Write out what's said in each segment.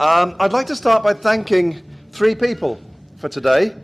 Um, I'd like to start by thanking three people for today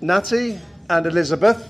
Natty and Elizabeth.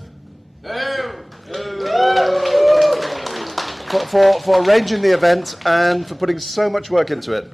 For, for, for arranging the event and for putting so much work into it.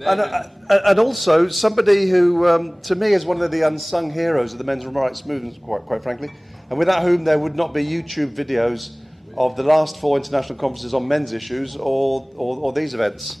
And, uh, and also, somebody who, um, to me, is one of the unsung heroes of the men's rights movement, quite, quite frankly, and without whom there would not be YouTube videos of the last four international conferences on men's issues or, or, or these events.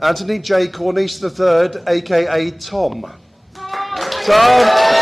Anthony J. Cornish III, aka Tom. Tom!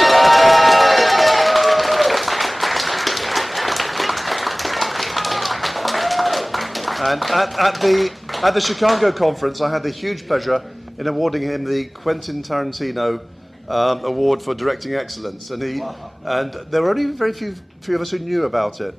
And at, at, the, at the Chicago conference, I had the huge pleasure in awarding him the Quentin Tarantino um, Award for Directing Excellence. And, he, and there were only very few, few of us who knew about it.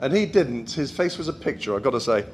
And he didn't. His face was a picture, I've got to say.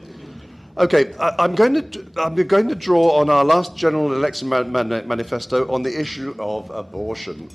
Okay, I, am going to I'm going to draw on our last general election man, man, manifesto on the issue of abortion,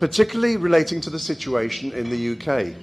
particularly relating to the situation in the UK.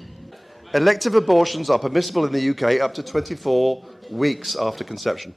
Elective abortions are permissible in the UK up to 24 weeks after conception.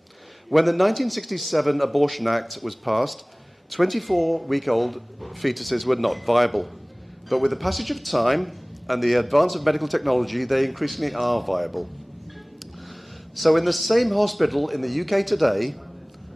When the 1967 Abortion Act was passed, 24 week old fetuses were not viable. But with the passage of time and the advance of medical technology, they increasingly are viable. So, in the same hospital in the UK today,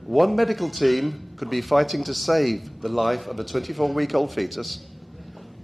one medical team could be fighting to save the life of a 24 week old fetus,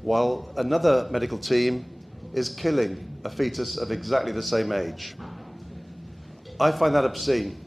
while another medical team is killing a fetus of exactly the same age. I find that obscene.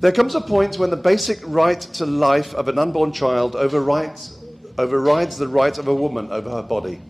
There comes a point when the basic right to life of an unborn child overrides, overrides the right of a woman over her body.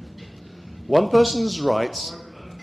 One person's rights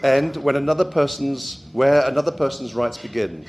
end when another person's, where another person's rights begin.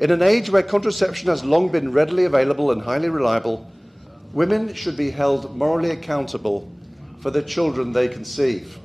In an age where contraception has long been readily available and highly reliable, women should be held morally accountable for the children they conceive.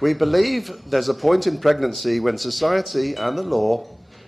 We believe there's a point in pregnancy when society and the law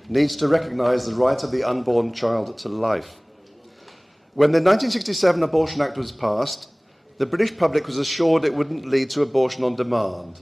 needs to recognise the right of the unborn child to life. When the 1967 Abortion Act was passed, the British public was assured it wouldn't lead to abortion on demand.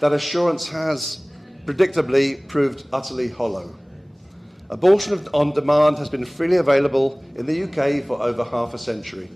That assurance has predictably proved utterly hollow. Abortion on demand has been freely available in the UK for over half a century.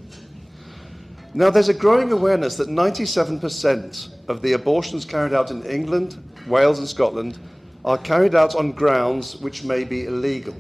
Now, there's a growing awareness that 97% of the abortions carried out in England, Wales, and Scotland are carried out on grounds which may be illegal.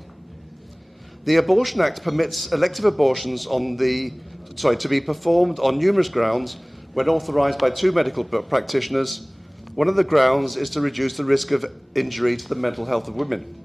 The Abortion Act permits elective abortions on the, sorry, to be performed on numerous grounds when authorised by two medical practitioners. One of the grounds is to reduce the risk of injury to the mental health of women.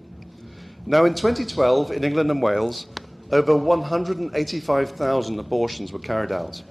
Now, in 2012, in England and Wales, over 185,000 abortions were carried out.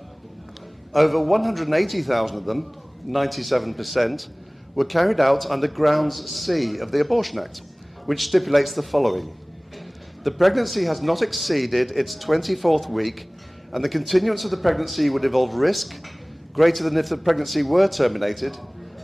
Over 180,000 of them, 97%, were carried out under grounds C of the Abortion Act, which stipulates the following. The pregnancy has not exceeded its 24th week, and the continuance of the pregnancy would involve risk, greater than if the pregnancy were terminated,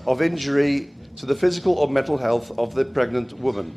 of injury to the physical or mental health of the pregnant woman.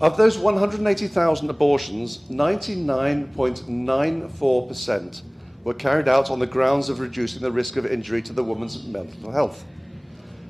Of those 180,000 abortions, 99.94% were carried out on the grounds of reducing the risk of injury to the woman's mental health.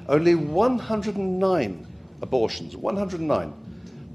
Only 109 abortions,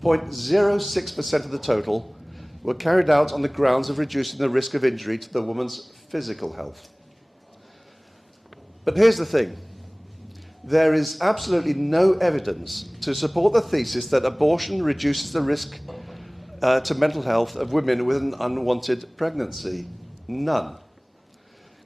109.06% of the total, were carried out on the grounds of reducing the risk of injury to the woman's physical health. But here's the thing there is absolutely no evidence to support the thesis that abortion reduces the risk uh, to mental health of women with an unwanted pregnancy. None.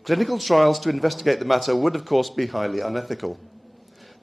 Clinical trials to investigate the matter would, of course, be highly unethical.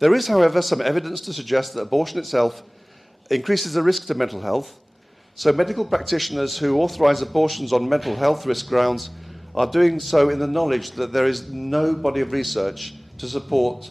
There is, however, some evidence to suggest that abortion itself increases the risk to mental health, so medical practitioners who authorise abortions on mental health risk grounds are doing so in the knowledge that there is no body of research to support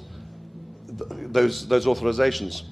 th those, those authorisations.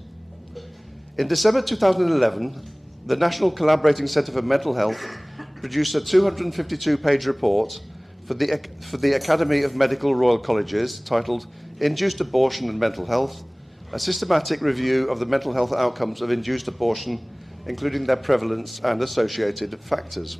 In December 2011, the National Collaborating Centre for Mental Health produced a 252 page report for the, for the Academy of Medical Royal Colleges titled Induced Abortion and Mental Health, a systematic review of the mental health outcomes of induced abortion, including their prevalence and associated factors.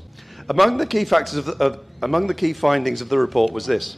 Among the key factors of, the, of among the key findings of the report was this: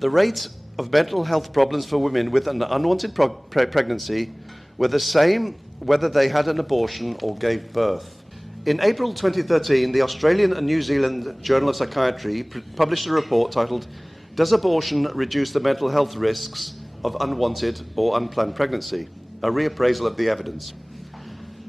the rate of mental health problems for women with an unwanted pre pregnancy were the same whether they had an abortion or gave birth. In April 2013, the Australian and New Zealand Journal of Psychiatry published a report titled Does Abortion Reduce the Mental Health Risks of Unwanted or Unplanned Pregnancy? A reappraisal of the evidence.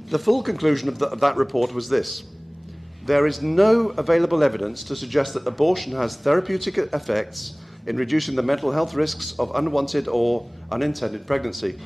The full conclusion of, the, of that report was this there is no available evidence to suggest that abortion has therapeutic effects in reducing the mental health risks of unwanted or unintended pregnancy.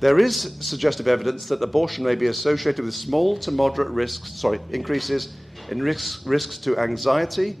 There is suggestive evidence that abortion may be associated with small to moderate risks, sorry, increases in risks, risks to anxiety,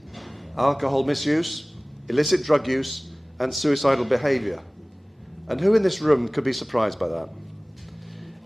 alcohol misuse, illicit drug use, and suicidal behavior. And who in this room could be surprised by that?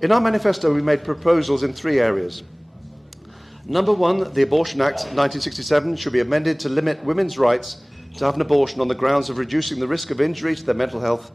In our manifesto, we made proposals in three areas. Number one, the Abortion Act 1967 should be amended to limit women's rights to have an abortion on the grounds of reducing the risk of injury to their mental health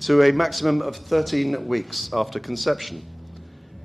to a maximum of 13 weeks after conception.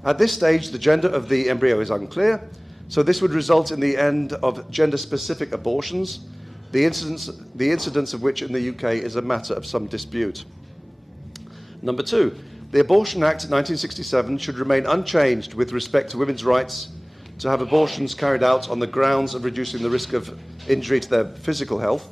At this stage, the gender of the embryo is unclear, so this would result in the end of gender specific abortions, the incidence, the incidence of which in the UK is a matter of some dispute. Number two, the Abortion Act 1967 should remain unchanged with respect to women's rights to have abortions carried out on the grounds of reducing the risk of injury to their physical health.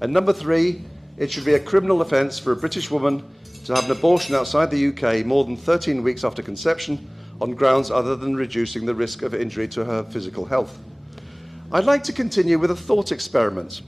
And number three, it should be a criminal offence for a British woman to have an abortion outside the UK more than 13 weeks after conception on grounds other than reducing the risk of injury to her physical health. I'd like to continue with a thought experiment.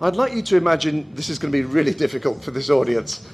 I'd like you to imagine this is going to be really difficult for this audience.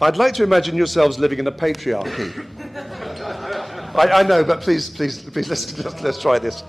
I'd like to imagine yourselves living in a patriarchy. I, I, know, but please, please, please, let's, let's, let's try this.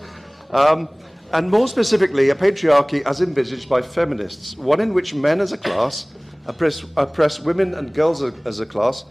Um, and more specifically, a patriarchy as envisaged by feminists, one in which men as a class oppress, oppress women and girls as a class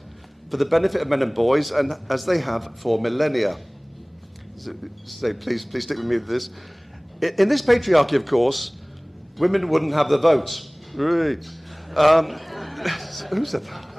for the benefit of men and boys, and as they have for millennia. Say, please, please stick with me with this. In this patriarchy, of course, women wouldn't have the vote. Right. Um, who said that?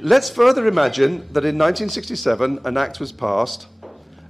Let's further imagine that in 1967 an act was passed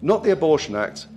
not the Abortion Act,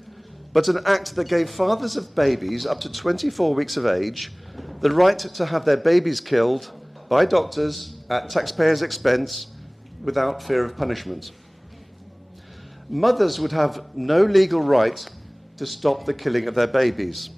but an act that gave fathers of babies up to 24 weeks of age the right to have their babies killed by doctors at taxpayers' expense without fear of punishment. Mothers would have no legal right to stop the killing of their babies.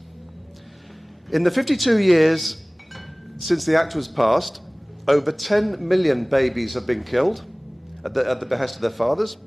In the 52 years since the Act was passed, over 10 million babies have been killed at the, at the behest of their fathers.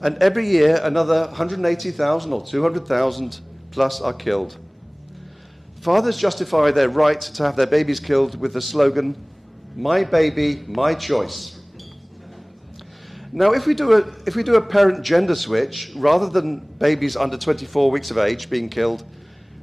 And every year, another 180,000 or 200,000 plus are killed. Fathers justify their right to have their babies killed with the slogan, My baby, my choice. Now, if we, do a, if we do a parent gender switch, rather than babies under 24 weeks of age being killed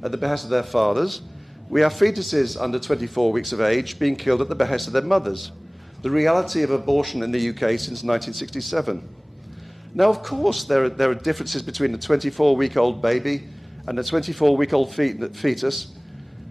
at the behest of their fathers, we have fetuses under 24 weeks of age being killed at the behest of their mothers. The reality of abortion in the UK since 1967. Now, of course, there are, there are differences between a 24 week old baby and a 24 week old fetus,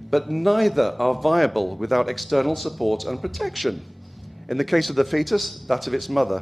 but neither are viable without external support and protection. In the case of the fetus, that of its mother.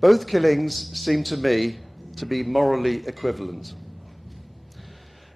Both killings seem to me to be morally equivalent.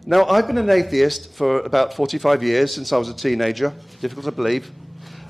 Now, I've been an atheist for about 45 years since I was a teenager, difficult to believe.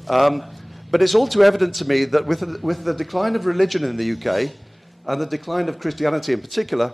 Um, but it's all too evident to me that with the, with the decline of religion in the UK, and the decline of Christianity in particular,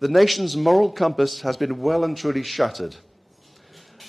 the nation's moral compass has been well and truly shattered.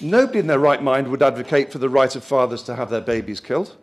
Nobody in their right mind would advocate for the right of fathers to have their babies killed.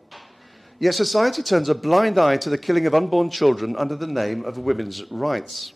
Yet society turns a blind eye to the killing of unborn children under the name of women's rights.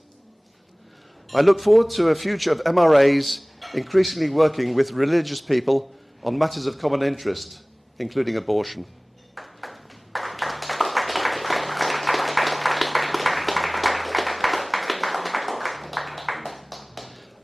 I look forward to a future of MRAs increasingly working with religious people on matters of common interest, including abortion.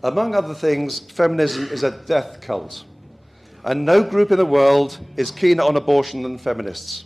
Among other things, feminism is a death cult. And no group in the world is keener on abortion than feminists.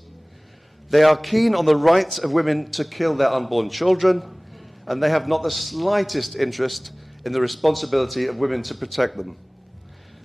They are keen on the rights of women to kill their unborn children, and they have not the slightest interest in the responsibility of women to protect them.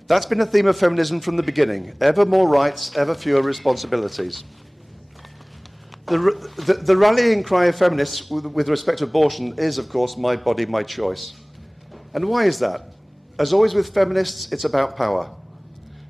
That's been a theme of feminism from the beginning ever more rights, ever fewer responsibilities. The, the, the rallying cry of feminists with, with respect to abortion is, of course, my body, my choice. And why is that? As always with feminists, it's about power.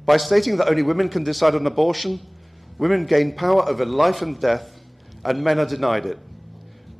By stating that only women can decide on abortion, women gain power over life and death, and men are denied it.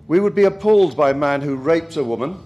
We would be appalled by a man who raped a woman,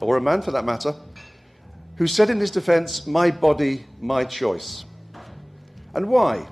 or a man for that matter, who said in his defense, My body, my choice. And why?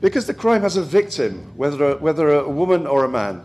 Because the crime has a victim, whether a, whether a woman or a man.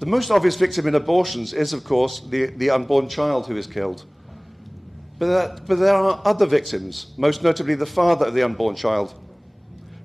The most obvious victim in abortions is, of course, the, the unborn child who is killed. But but there are other victims, most notably the father of the unborn child,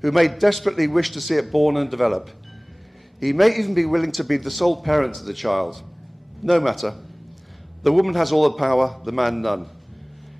who may desperately wish to see it born and develop. He may even be willing to be the sole parent of the child. No matter. The woman has all the power, the man none.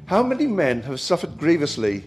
How many men have suffered grievously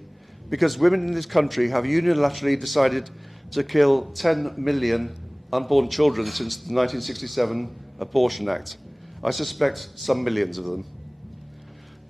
because women in this country have unilaterally decided to kill 10 million unborn children since the 1967 Abortion Act? I suspect some millions of them.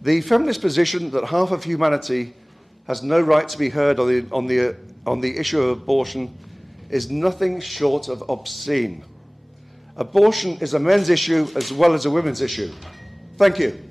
The feminist position that half of humanity has no right to be heard on the, on the, on the issue of abortion is nothing short of obscene. Abortion is a men's issue as well as a women's issue. Thank you.